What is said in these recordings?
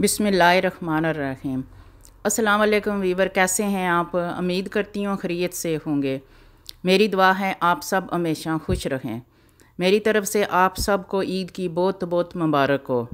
बिसमीम अस्सलाम वालेकुम वीवर, कैसे हैं आप? उम्मीद करती हूँ खरीत से होंगे। मेरी दुआ है, आप सब हमेशा खुश रहें। मेरी तरफ़ से आप सबको ईद की बहुत बहुत मुबारक हो।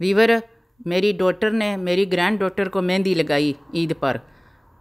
वीवर, मेरी डॉटर ने, मेरी ग्रैंड डॉटर को मेहंदी लगाई ईद पर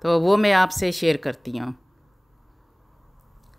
तो वो मैं आपसे शेयर करती हूँ।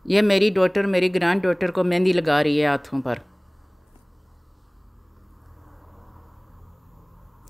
ये मेरी डॉटर, मेरी ग्रैंड डॉटर को मेहंदी लगा रही है हाथों पर।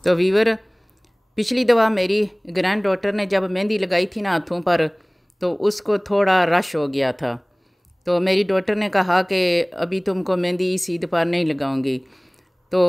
तो वीवर पिछली दफ़ा मेरी ग्रैंड डॉटर ने जब मेहंदी लगाई थी ना हाथों पर तो उसको थोड़ा रश हो गया था। तो मेरी डॉटर ने कहा कि अभी तुमको मेहंदी इस ईद पर नहीं लगाऊँगी। तो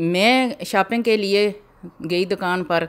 मैं शॉपिंग के लिए गई दुकान पर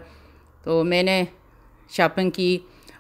तो मैंने शॉपिंग की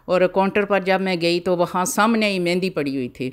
और काउंटर पर जब मैं गई तो वहाँ सामने ही मेहंदी पड़ी हुई थी।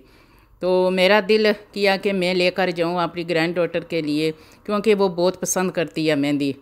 तो मेरा दिल किया कि मैं लेकर जाऊँ अपनी ग्रैंड डॉटर के लिए, क्योंकि वो बहुत पसंद करती है मेहंदी।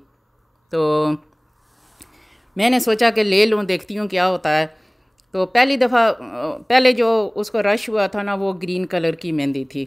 तो मैंने सोचा कि ले लूँ, देखती हूँ क्या होता है। तो पहली दफ़ा, पहले जो उसको रश हुआ था ना, वो ग्रीन कलर की मेहंदी थी।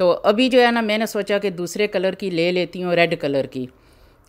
तो अभी जो है ना, मैंने सोचा कि दूसरे कलर की ले लेती हूँ रेड कलर की।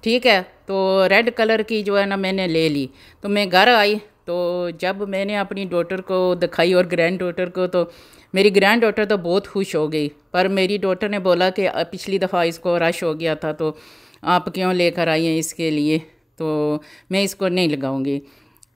ठीक है तो रेड कलर की जो है ना, मैंने ले ली। तो मैं घर आई तो जब मैंने अपनी डॉटर को दिखाई और ग्रैंड डॉटर को तो मेरी ग्रैंड डॉटर तो बहुत खुश हो गई। पर मेरी डॉटर ने बोला कि, पिछली दफ़ा इसको रश हो गया था तो आप क्यों लेकर आई हैं इसके लिए? तो मैं इसको नहीं लगाऊँगी।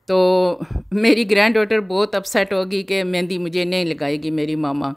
तो मेरी ग्रैंड डॉटर बहुत अपसेट होगी कि मेहंदी मुझे नहीं लगाएगी मेरी मामा।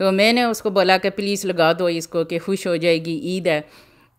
तो मैंने उसको बोला कि प्लीज़ लगा दो इसको कि खुश हो जाएगी, ईद है।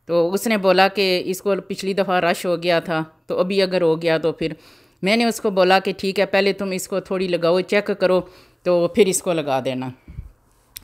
तो उसने बोला कि इसको पिछली दफ़ा रश हो गया था तो अभी अगर हो गया तो फिर। मैंने उसको बोला कि ठीक है, पहले तुम इसको थोड़ी लगाओ चेक करो तो फिर इसको लगा देना।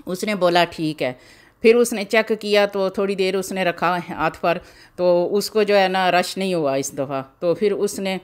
उसने बोला ठीक है फिर उसने चेक किया तो थोड़ी देर उसने रखा हाथ पर तो उसको जो है ना रश नहीं हुआ इस दफ़ा। तो फिर उसने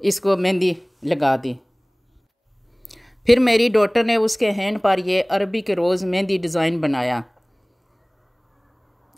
इसको मेहंदी लगा दी। फिर मेरी डॉटर ने उसके हैंड पर ये अरबी के रोज़ मेहंदी डिज़ाइन बनाया।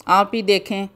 आप ही देखें,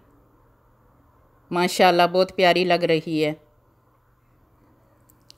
माशाल्लाह बहुत प्यारी लग रही है।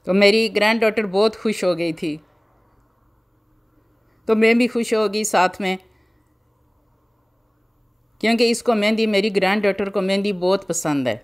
तो मेरी ग्रैंड डॉटर बहुत खुश हो गई थी। तो मैं भी खुश होगी साथ में। क्योंकि इसको मेहंदी, मेरी ग्रैंड डॉटर को मेहंदी बहुत पसंद है।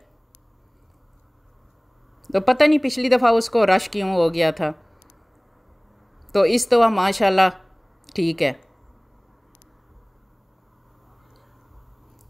तो पता नहीं पिछली दफ़ा उसको रश क्यों हो गया था। तो इस दफ़ा माशाल्लाह ठीक है।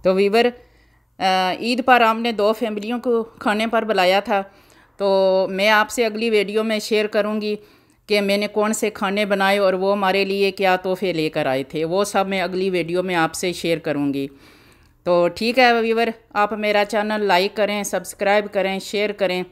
तो वीवर ईद पर हमने दो फैमिलियों को खाने पर बुलाया था। तो मैं आपसे अगली वीडियो में शेयर करूँगी कि मैंने कौन से खाने बनाए और वो हमारे लिए क्या तोहफे लेकर आए थे। वो सब मैं अगली वीडियो में आपसे शेयर करूँगी। तो ठीक है व्यूवर आप मेरा चैनल लाइक करें सब्सक्राइब करें शेयर करें।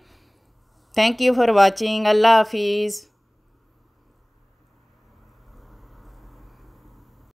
थैंक यू फॉर वाचिंग अल्लाह हाफिज़